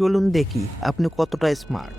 চলুন দেখি আপনি কতটা স্মার্ট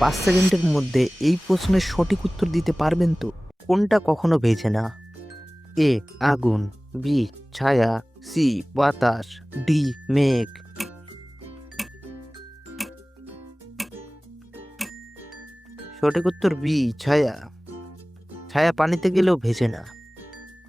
পাঁচ সেকেন্ডের মধ্যে এই প্রশ্নের সঠিক উত্তর দিতে পারবেন তো? কোনটা কখনো ভেজে না? এ, আগুন, বি, ছায়া, সি, বাতাস, ডি, মেঘ। সঠিক উত্তর বি, ছায়া। ছায়া পানিতে গেলেও ভেজে না।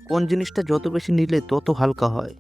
কোন জিনিসটা যত বেশি নিলে তত হালকা হয়?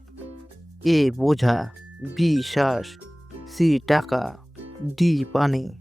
এ, বোঝা, বি, শ্বাস। সি টাকা, ডি পানি।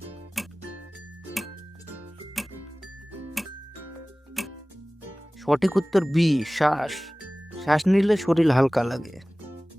সঠিক উত্তর বি, শ্বাস। শ্বাস নিলে শরীর হালকা লাগে।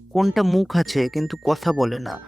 কোনটা মুখ আছে কিন্তু কথা বলে না।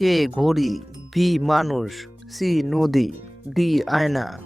এ ঘড়ি বি মানুষ, সি নদী, ডি আয়না।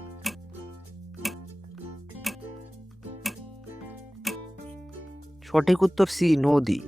সঠিক উত্তর সি নদী।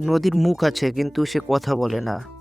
নদীর মুখ আছে কিন্তু সে কথা বলে না।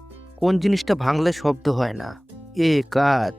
কোন জিনিসটা ভাঙলে শব্দ হয় না? এ কাজ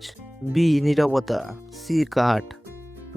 বি, নীরবতা। সি, কাঠ।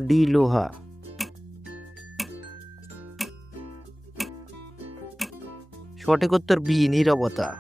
ডি, লোহা। সঠিক উত্তর বি, নীরবতা।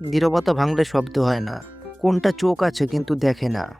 নীরবতা ভাঙলে শব্দ হয় না। কোনটা চোখ আছে কিন্তু দেখে না।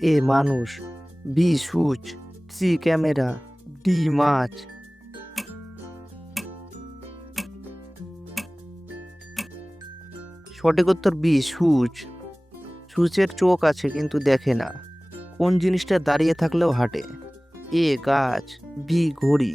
এ, মানুষ। বি, সুচ। C, camera. ডি, মাছ। সঠিক উত্তর বি, সুচ। সুচের চোখ আছে, কিন্তু দেখে না। কোন জিনিসটা দাঁড়িয়ে থাকলেও হাঁটে? এ, গাছ। বি, ঘড়ি।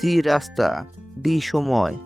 সি, রাস্তা। ডি, সময়।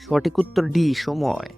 সঠিক উত্তর ডি, সময়।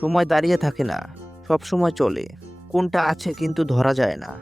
সময় দাঁড়িয়ে থাকে না, সব সময় চলে। কোনটা আছে, কিন্তু ধরা যায় না।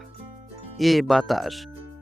এ, বাতাস।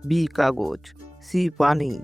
বি, কাগজ। সি, পানি।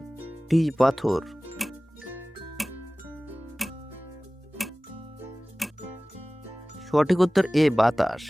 ডি, পাথর। সঠিক উত্তর এ, বাতাস।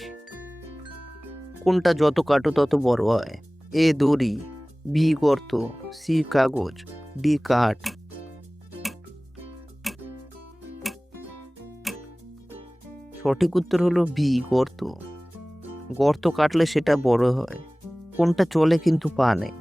কোনটা যত কাটো তত বড় হয়? এ, দড়ি। বি, গর্ত। সি, কাগজ। ডি, কাঠ। সঠিক উত্তর হলো বি, গর্ত। গর্ত কাটলে সেটা বড় হয়। কোনটা চলে কিন্তু পা নেই।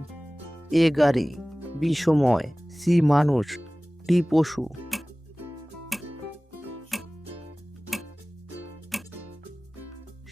এ, গাড়ি। বি, সময়। সি, মানুষ। ডি, পশু।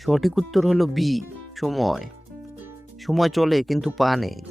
সঠিক উত্তর হলো বি, সময়। সময় চলে কিন্তু পা নেই।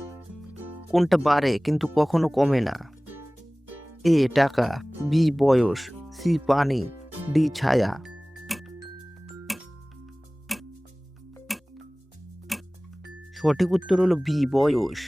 কোনটা বাড়ে কিন্তু কখনো কমে না। এ, টাকা। বি, বয়স। সি, পানি। ডি, ছায়া। সঠিক উত্তর হলো বি, বয়স।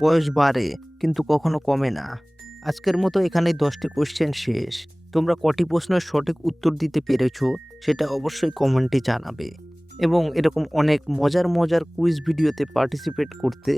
বয়স বাড়ে কিন্তু কখনো কমে না। আজকের মতো এখানেই দশটি কোশ্চেন শেষ। তোমরা কটি প্রশ্নের সঠিক উত্তর দিতে পেরেছ সেটা অবশ্যই কমেন্টে জানাবে। এবং এরকম অনেক মজার মজার কুইজ ভিডিওতে পার্টিসিপেট করতে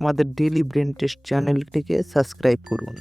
আমাদের ডেলি ব্রেন টেস্ট চ্যানেলটিকে সাবস্ক্রাইব করুন।